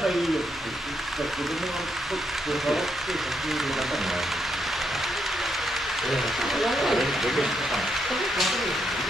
からいいよって言った子供がちょっと触って写真を出さない。乗っ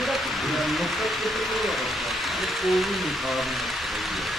かってるところがこういうふうに変わるんですけど、いいよ。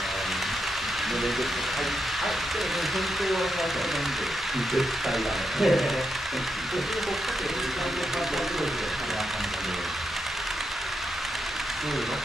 はい、はい、でも本当は変わらないんで。絶対だね。こっちで時間で変わったらどうですか、どういうの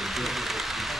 ワ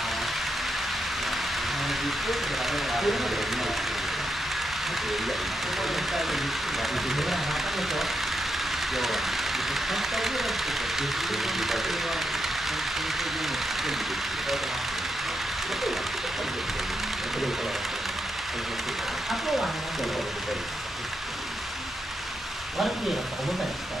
と重たいですから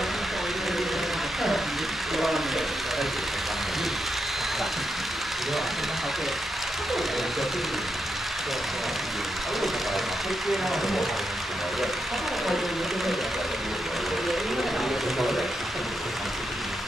はみんな最初、外を勉強するそうう。あるいは、保育などもあるんですけど、外の保育園に行くので、みんながいるところで、外の保育園に行くので、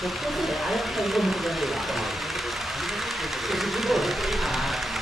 独特で、あれは本当に難しいわ。結局、ああ。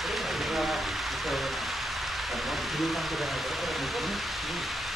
それが今、実際の感覚じゃないから、これはもう、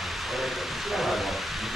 そ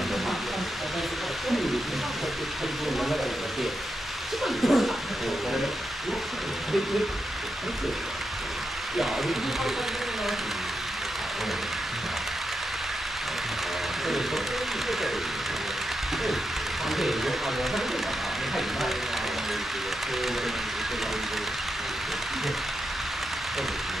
うですね。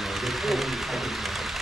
の旅行に帰ってきました。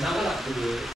長らく